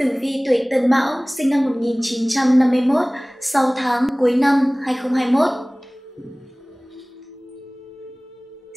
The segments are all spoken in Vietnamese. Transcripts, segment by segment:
Tử vi tuổi Tân Mão sinh năm 1951, 6 tháng cuối năm 2021.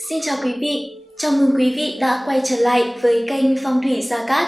Xin chào quý vị, chào mừng quý vị đã quay trở lại với kênh Phong thủy Gia Cát,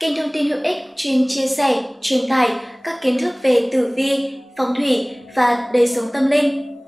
kênh thông tin hữu ích chuyên chia sẻ, truyền tải các kiến thức về tử vi, phong thủy và đời sống tâm linh.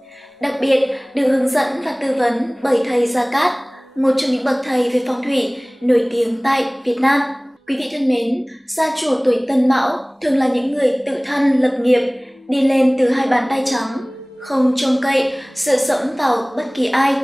Đặc biệt được hướng dẫn và tư vấn bởi thầy Gia Cát, một trong những bậc thầy về phong thủy nổi tiếng tại Việt Nam. Quý vị thân mến, gia chủ tuổi Tân Mão thường là những người tự thân lập nghiệp, đi lên từ hai bàn tay trắng, không trông cậy, dựa dẫm vào bất kỳ ai.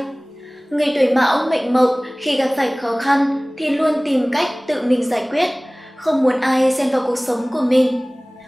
Người tuổi Mão mệnh mộc khi gặp phải khó khăn thì luôn tìm cách tự mình giải quyết, không muốn ai xen vào cuộc sống của mình.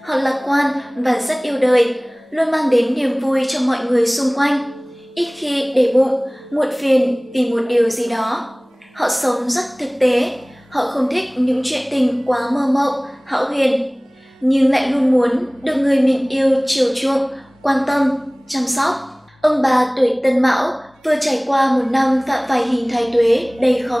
Họ lạc quan và rất yêu đời, luôn mang đến niềm vui cho mọi người xung quanh, ít khi để bụng, muộn phiền vì một điều gì đó. Họ sống rất thực tế, Họ không thích những chuyện tình quá mơ mộng, hão huyền, nhưng lại luôn muốn được người mình yêu chiều chuộng, quan tâm, chăm sóc. Ông bà tuổi Tân Mão vừa trải qua một năm phạm phải hình thái tuế đầy khó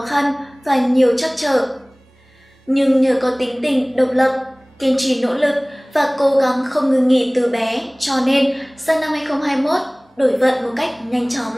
khăn và nhiều trắc trở. Nhưng nhờ có tính tình độc lập, kiên trì nỗ lực và cố gắng không ngừng nghỉ từ bé, cho nên sang năm 2021 đổi vận một cách nhanh chóng.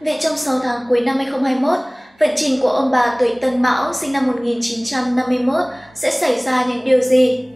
Vậy trong 6 tháng cuối năm 2021, Vận trình của ông bà tuổi Tân Mão sinh năm 1951 sẽ xảy ra những điều gì?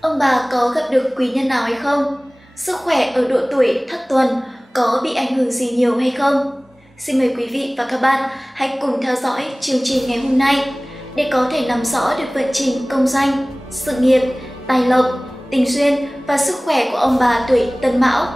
Ông bà có gặp được quý nhân nào hay không? Sức khỏe ở độ tuổi thất tuần có bị ảnh hưởng gì nhiều hay không? Xin mời quý vị và các bạn hãy cùng theo dõi chương trình ngày hôm nay để có thể nắm rõ được vận trình công danh, sự nghiệp, tài lộc, tình duyên và sức khỏe của ông bà tuổi Tân Mão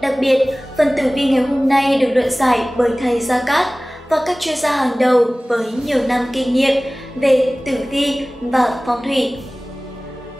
Đặc biệt, phần tử vi ngày hôm nay được luận giải bởi thầy Gia Cát và các chuyên gia hàng đầu với nhiều năm kinh nghiệm về tử vi và phong thủy.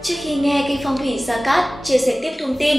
Trước khi nghe kênh Phong thủy Gia Cát chia sẻ tiếp thông tin,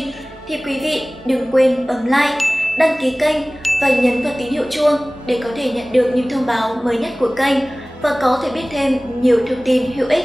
thì quý vị đừng quên bấm like, đăng ký kênh và nhấn vào tín hiệu chuông để có thể nhận được những thông báo mới nhất của kênh và có thể biết thêm nhiều thông tin hữu ích.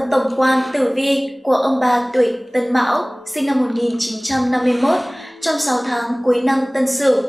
Phần tổng quan tử vi của ông bà tuổi Tân Mão sinh năm 1951 trong 6 tháng cuối năm Tân Sửu.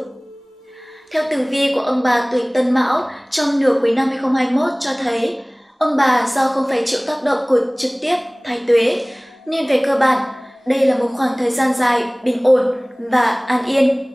Theo tử vi của ông bà tuổi Tân Mão trong nửa cuối năm 2021 cho thấy ông bà do không phải chịu tác động của trực tiếp thái tuế nên về cơ bản đây là một khoảng thời gian dài bình ổn và an yên.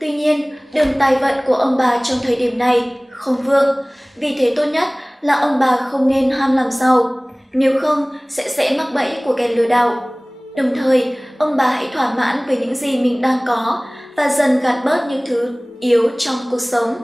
Tuy nhiên, đường tài vận của ông bà trong thời điểm này không vượng, vì thế tốt nhất là ông bà không nên ham làm giàu, nếu không sẽ dễ mắc bẫy của kẻ lừa đảo. Đồng thời, ông bà hãy thỏa mãn với những gì mình đang có và dần gạt bớt những thứ yếu trong cuộc sống.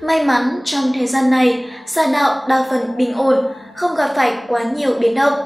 May mắn trong thời gian này, gia đạo đa phần bình ổn, không gặp phải quá nhiều biến động.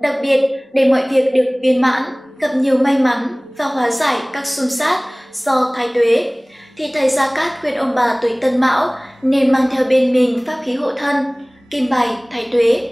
Đặc biệt, để mọi việc được viên mãn, gặp nhiều may mắn và hóa giải các xung sát do thái tuế, thì thầy Gia Cát khuyên ông bà tuổi Tân Mão nên mang theo bên mình pháp khí hộ thân, kim bài, thái tuế.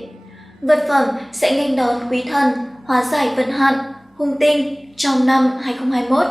Vật phẩm sẽ nghênh đón quý thần, hóa giải vận hạn, hung tinh trong năm 2021.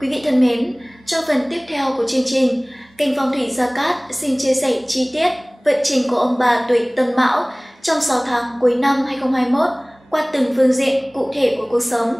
Quý vị thân mến, trong phần tiếp theo của chương trình, kênh Phong thủy Gia Cát xin chia sẻ chi tiết vận trình của ông bà tuổi Tân Mão trong 6 tháng cuối năm 2021 qua từng phương diện cụ thể của cuộc sống.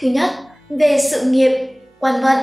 Thứ nhất, về sự nghiệp, quan vận,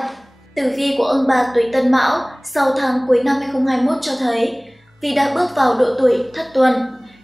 Tử vi của ông bà tuổi Tân Mão sau tháng cuối năm 2021 cho thấy vì đã bước vào độ tuổi thất tuần.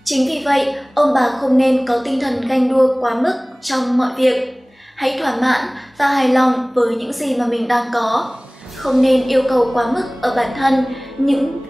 Chính vì vậy, ông bà không nên có tinh thần ganh đua quá mức trong mọi việc. Hãy thỏa mãn và hài lòng với những gì mà mình đang có. Không nên yêu cầu quá mức ở bản thân những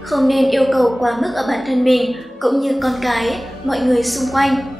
không nên yêu cầu quá mức ở bản thân mình cũng như con cái, mọi người xung quanh.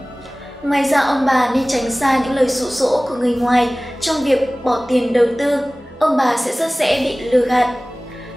Ngoài ra ông bà nên tránh xa những lời dụ dỗ của người ngoài trong việc bỏ tiền đầu tư, ông bà sẽ rất dễ bị lừa gạt.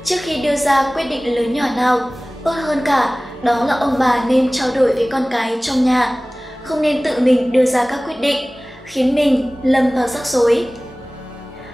Trước khi đưa ra quyết định lớn nhỏ nào, tốt hơn cả đó là ông bà nên trao đổi với con cái trong nhà, không nên tự mình đưa ra các quyết định, khiến mình lâm vào rắc rối.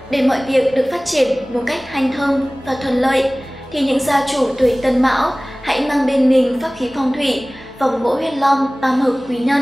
Để mọi việc được phát triển một cách hanh thông và thuận lợi, thì những gia chủ tuổi Tân Mão hãy mang bên mình pháp khí phong thủy, vòng gỗ huyết long tam hợp quý nhân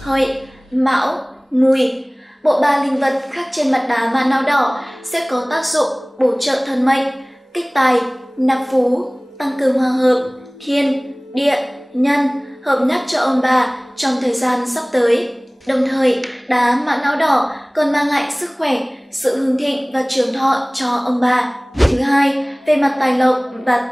hợi, mão, mùi. Bộ ba linh vật khắc trên mặt đá mã não đỏ sẽ có tác dụng bổ trợ thân mệnh, kích tài, nạp phú, tăng cường hòa hợp, thiên, địa, nhân hợp nhất cho ông bà trong thời gian sắp tới. Đồng thời, đá mã não đỏ còn mang lại sức khỏe, sự hưng thịnh và trường thọ cho ông bà. Thứ hai, về mặt tài lộc và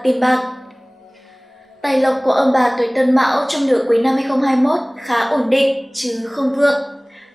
tiền bạc. Tài lộc của ông bà tuổi Tân Mão trong nửa cuối năm 2021 khá ổn định chứ không vượng.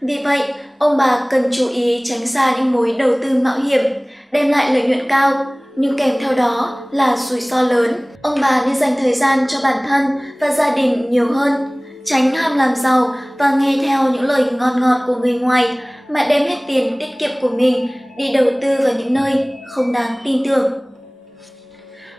Vì vậy, ông bà cần chú ý tránh xa những mối đầu tư mạo hiểm, đem lại lợi nhuận cao, nhưng kèm theo đó là rủi ro lớn. Ông bà nên dành thời gian cho bản thân và gia đình nhiều hơn, tránh ham làm giàu và nghe theo những lời ngon ngọt của người ngoài mà đem hết tiền tiết kiệm của mình đi đầu tư vào những nơi không đáng tin tưởng.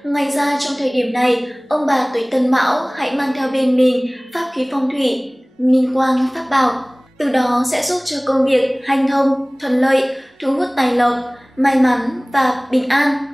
Ngoài ra trong thời điểm này, ông bà tuổi Tân Mão hãy mang theo bên mình pháp khí phong thủy, minh quang pháp bảo. Từ đó sẽ giúp cho công việc hành thông, thuận lợi, thu hút tài lộc, may mắn và bình an.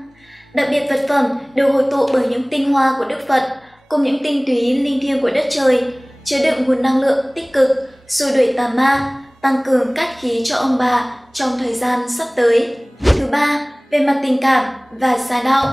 Đặc biệt vật phẩm được hội tụ bởi những tinh hoa của Đức Phật cùng những tinh túy linh thiêng của đất trời, chứa đựng nguồn năng lượng tích cực, xua đuổi tà ma, tăng cường cát khí cho ông bà trong thời gian sắp tới. Thứ ba, về mặt tình cảm và gia đạo.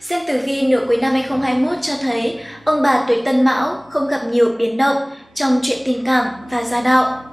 Xem tử vi nửa cuối năm 2021 cho thấy ông bà tuổi Tân Mão không gặp nhiều biến động trong chuyện tình cảm và gia đạo.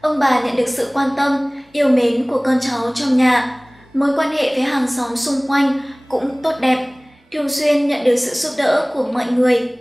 Ông bà nhận được sự quan tâm, yêu mến của con cháu trong nhà. Mối quan hệ với hàng xóm xung quanh cũng tốt đẹp, thường xuyên nhận được sự giúp đỡ của mọi người.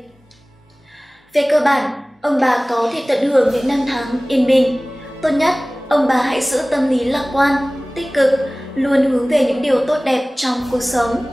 Về cơ bản, ông bà có thể tận hưởng những năm tháng yên bình. Tốt nhất, ông bà hãy giữ tâm lý lạc quan, tích cực, luôn hướng về những điều tốt đẹp trong cuộc sống.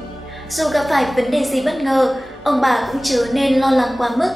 Dù gặp phải vấn đề gì bất ngờ, ông bà cũng chớ nên lo lắng quá mức,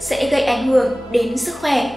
sẽ gây ảnh hưởng đến sức khỏe.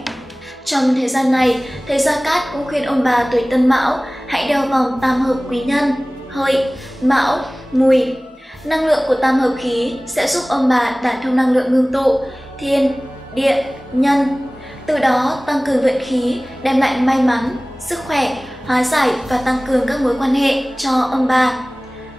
Trong thời gian này, thầy Gia Cát cũng khuyên ông bà tuổi Tân Mão hãy đeo vòng tam hợp quý nhân, hợi, mão, mùi. Năng lượng của tam hợp khí sẽ giúp ông bà đạt thông năng lượng ngưng tụ, thiên, địa, nhân. Từ đó tăng cường vận khí, đem lại may mắn, sức khỏe, hóa giải và tăng cường các mối quan hệ cho ông bà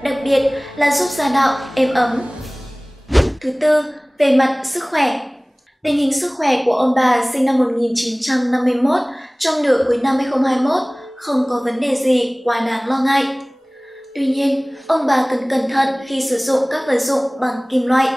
đặc biệt là giúp gia đạo êm ấm. Thứ tư, về mặt sức khỏe. Tình hình sức khỏe của ông bà sinh năm 1951 trong nửa cuối năm 2021 không có vấn đề gì quá đáng lo ngại. Tuy nhiên, ông bà cần cẩn thận khi sử dụng các vật dụng bằng kim loại,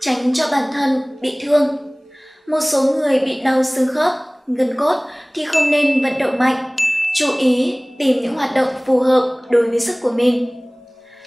tránh cho bản thân bị thương. Một số người bị đau xương khớp, gân cốt thì không nên vận động mạnh. Chú ý tìm những hoạt động phù hợp đối với sức của mình.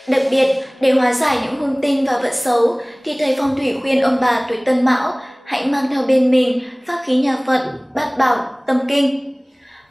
Đặc biệt, để hóa giải những hung tinh và vận xấu, thì thầy phong thủy khuyên ông bà tuổi Tân Mão hãy mang theo bên mình pháp khí nhà Phật, bát bảo, tâm kinh.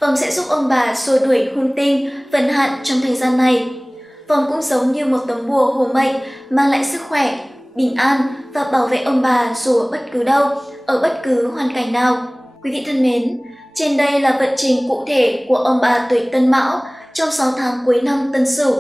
Vòng sẽ giúp ông bà xua đuổi hung tinh, vận hạn trong thời gian này. Vòng cũng giống như một tấm bùa hộ mệnh mang lại sức khỏe, bình an và bảo vệ ông bà dù ở bất cứ đâu, ở bất cứ hoàn cảnh nào. Quý vị thân mến, trên đây là vận trình cụ thể của ông bà tuổi Tân Mão trong 6 tháng cuối năm Tân Sửu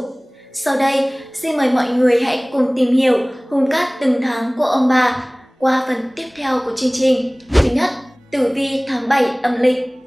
sau đây, xin mời mọi người hãy cùng tìm hiểu hung cát từng tháng của ông bà qua phần tiếp theo của chương trình. Thứ nhất, tử vi tháng 7 âm lịch.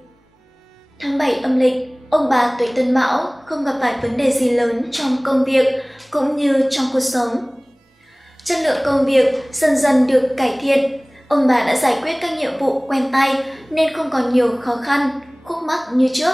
Tháng 7 âm lịch, ông bà tuổi Tân Mão không gặp phải vấn đề gì lớn trong công việc cũng như trong cuộc sống. Chất lượng công việc dần dần được cải thiện, ông bà đã giải quyết các nhiệm vụ quen tay nên không còn nhiều khó khăn, khúc mắc như trước.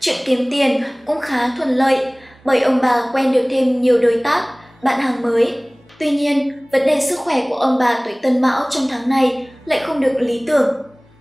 Chuyện kiếm tiền cũng khá thuận lợi, bởi ông bà quen được thêm nhiều đối tác, bạn hàng mới. Tuy nhiên, vấn đề sức khỏe của ông bà tuổi Tân Mão trong tháng này lại không được lý tưởng.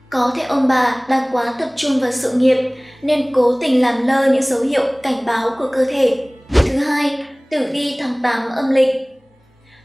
Có thể ông bà đang quá tập trung vào sự nghiệp nên cố tình làm lơ những dấu hiệu cảnh báo của cơ thể. Thứ hai, tử vi tháng 8 âm lịch.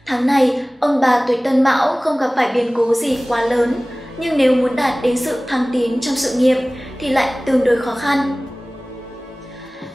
Tháng này, ông bà tuổi Tân Mão không gặp phải biến cố gì quá lớn, nhưng nếu muốn đạt đến sự thăng tiến trong sự nghiệp thì lại tương đối khó khăn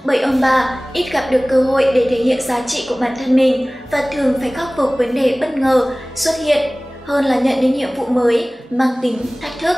bởi ông bà ít gặp được cơ hội để thể hiện giá trị của bản thân mình và thường phải khắc phục vấn đề bất ngờ xuất hiện hơn là nhận đến nhiệm vụ mới mang tính thách thức.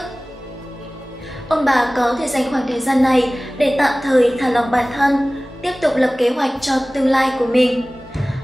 Ông bà có thể dành khoảng thời gian này để tạm thời thả lỏng bản thân, tiếp tục lập kế hoạch cho tương lai của mình.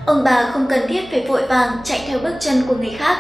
Ông bà không cần thiết phải vội vàng chạy theo bước chân của người khác.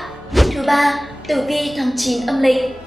Thứ ba, tử vi tháng 9 âm lịch.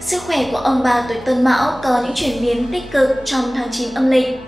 Sức khỏe của ông bà tuổi Tân Mão có những chuyển biến tích cực trong tháng 9 âm lịch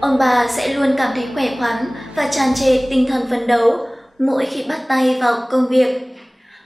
ông bà sẽ luôn cảm thấy khỏe khoắn và tràn trề tinh thần phấn đấu mỗi khi bắt tay vào công việc.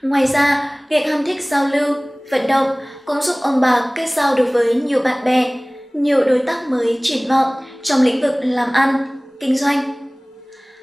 Ngoài ra, việc ham thích giao lưu, vận động cũng giúp ông bà kết giao được với nhiều bạn bè, nhiều đối tác mới triển vọng trong lĩnh vực làm ăn, kinh doanh.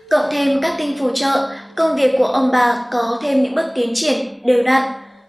Cộng thêm các tinh phù trợ, công việc của ông bà có thêm những bước tiến triển đều đặn,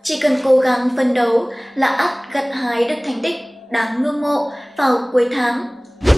chỉ cần cố gắng phân đấu là ắt gặt hái được thành tích đáng ngưỡng mộ vào cuối tháng,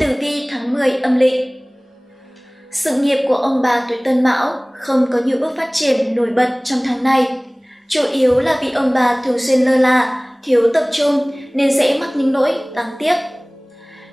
tử vi tháng 10 âm lịch. Sự nghiệp của ông bà tuổi Tân Mão không có nhiều bước phát triển nổi bật trong tháng này. Chủ yếu là vì ông bà thường xuyên lơ là, thiếu tập trung nên dễ mắc những lỗi đáng tiếc.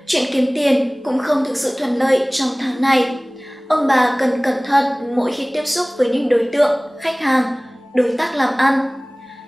Chuyện kiếm tiền cũng không thực sự thuận lợi trong tháng này. Ông bà cần cẩn thận mỗi khi tiếp xúc với những đối tượng, khách hàng, đối tác làm ăn.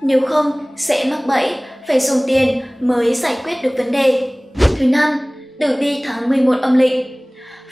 Nếu không, sẽ mắc bẫy, phải dùng tiền mới giải quyết được vấn đề. Thứ năm, tử vi tháng 11 âm lịch.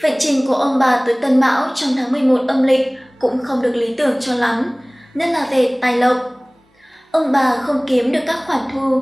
Vận trình của ông bà tới Tân Mão trong tháng 11 âm lịch cũng không được lý tưởng cho lắm, nhất là về tài lộc. Ông bà không kiếm được các khoản thu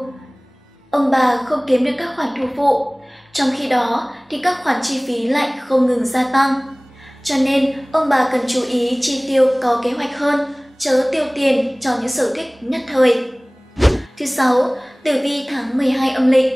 Ông bà không kiếm được các khoản thu phụ, trong khi đó thì các khoản chi phí lại không ngừng gia tăng. Cho nên, ông bà cần chú ý chi tiêu có kế hoạch hơn, chớ tiêu tiền cho những sở thích nhất thời. Thứ sáu, tử vi tháng 12 âm lịch.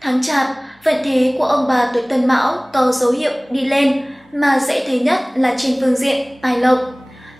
Tháng chạp, vận thế của ông bà tuổi Tân Mão có dấu hiệu đi lên mà dễ thấy nhất là trên phương diện tài lộc.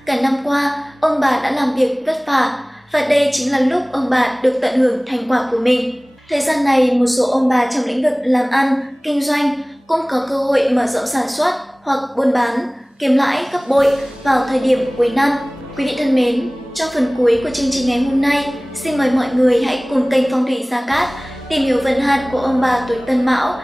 Cả năm qua, ông bà đã làm việc vất vả và đây chính là lúc ông bà được tận hưởng thành quả của mình. Thời gian này, một số ông bà trong lĩnh vực làm ăn, kinh doanh cũng có cơ hội mở rộng sản xuất hoặc buôn bán, kiếm lãi gấp bội vào thời điểm cuối năm. Quý vị thân mến, trong phần cuối của chương trình ngày hôm nay, xin mời mọi người hãy cùng kênh Phong thủy Gia Cát tìm hiểu vận hạn của ông bà tuổi Tân Mão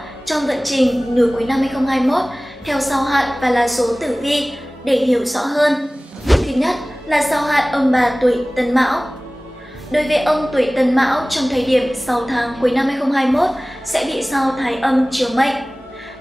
trong vận trình nửa cuối năm 2021 theo sao hạn và là số tử vi để hiểu rõ hơn. Thứ nhất là sao hạn ông bà tuổi Tân Mão. Đối với ông tuổi Tân Mão trong thời điểm 6 tháng cuối năm 2021 sẽ bị sao thái âm chiếu mệnh.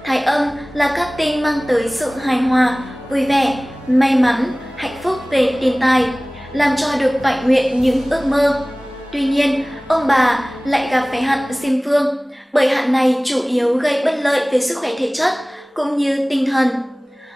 Thái âm là các tinh mang tới sự hài hòa, vui vẻ, may mắn, hạnh phúc về tiền tài, làm cho được toại nguyện những ước mơ. Tuy nhiên, ông bà lại gặp phải hạn sim phương, bởi hạn này chủ yếu gây bất lợi về sức khỏe thể chất cũng như tinh thần.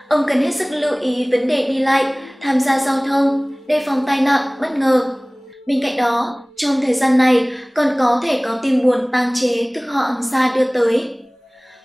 Ông cần hết sức lưu ý vấn đề đi lại, tham gia giao thông, đề phòng tai nạn bất ngờ. Bên cạnh đó, trong thời gian này còn có thể có tim buồn tang chế từ họ hàng xa đưa tới.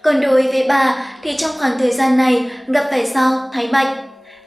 Còn đối với bà thì trong khoảng thời gian này gặp phải sao thái bạch.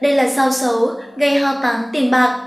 Đây là sao xấu, gây hao tán tiền bạc.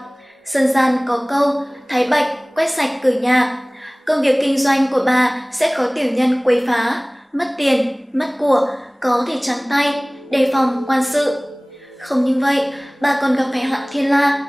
Dân gian có câu, thái bạch, quét sạch cửa nhà. Công việc kinh doanh của bà sẽ có tiểu nhân quấy phá, mất tiền, mất của, có thể trắng tay, đề phòng quan sự. Không như vậy, bà còn gặp phải hạn thiên la.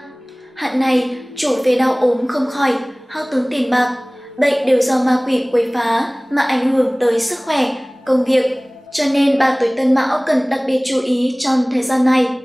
Hạn này chủ về đau ốm không khỏi, hao tốn tiền bạc. Bệnh đều do ma quỷ quấy phá mà ảnh hưởng tới sức khỏe, công việc. Cho nên bà tuổi Tân Mão cần đặc biệt chú ý trong thời gian này.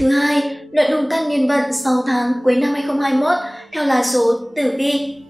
Thứ hai, nội dung căn niên vận 6 tháng cuối năm 2021 theo là số tử vi.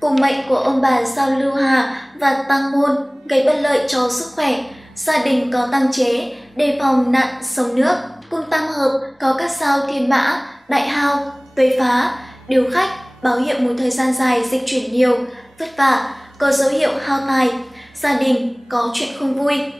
Cùng mệnh của ông bà Sao Lưu Hà và Tăng Môn gây bất lợi cho sức khỏe, gia đình có tăng chế, đề phòng nạn sông nước. Cung tam hợp có các sao thiên mã, đại hao, tuế phá, điều khách, báo hiệu một thời gian dài dịch chuyển nhiều, vất vả, có dấu hiệu hao tài, gia đình có chuyện không vui.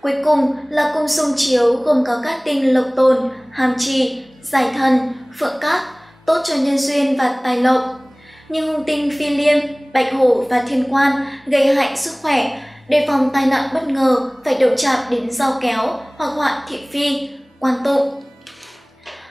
Cuối cùng là cung xung chiếu gồm có các tinh lộc tồn, hàm trì, giải thần, phượng cát, tốt cho nhân duyên và tài lộc. Nhưng hung tinh phi liêm, bạch hổ và thiên quan gây hại sức khỏe, đề phòng tai nạn bất ngờ phải đậu chạm đến rau kéo hoặc họa thị phi, quan tụng.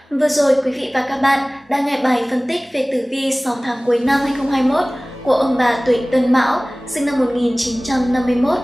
Vừa rồi quý vị và các bạn đã nghe bài phân tích về tử vi 6 tháng cuối năm 2021 của ông bà tuổi Tân Mão, sinh năm 1951.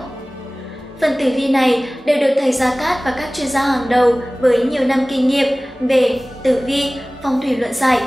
Phần tử vi này đều được thầy Gia Cát và các chuyên gia hàng đầu với nhiều năm kinh nghiệm về tử vi, phong thủy luận giải.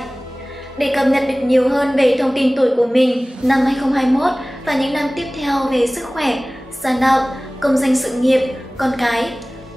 Để cập nhật được nhiều hơn về thông tin tuổi của mình năm 2021 và những năm tiếp theo về sức khỏe, gia đạo, công danh sự nghiệp, con cái,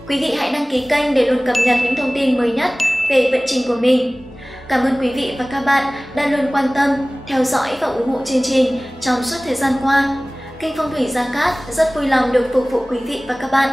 quý vị hãy đăng ký kênh để luôn cập nhật những thông tin mới nhất về vận trình của mình. Cảm ơn quý vị và các bạn đã luôn quan tâm, theo dõi và ủng hộ chương trình trong suốt thời gian qua. Kênh Phong thủy Gia Cát rất vui lòng được phục vụ quý vị và các bạn.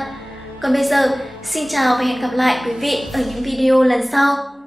Còn bây giờ, xin chào và hẹn gặp lại quý vị ở những video lần sau.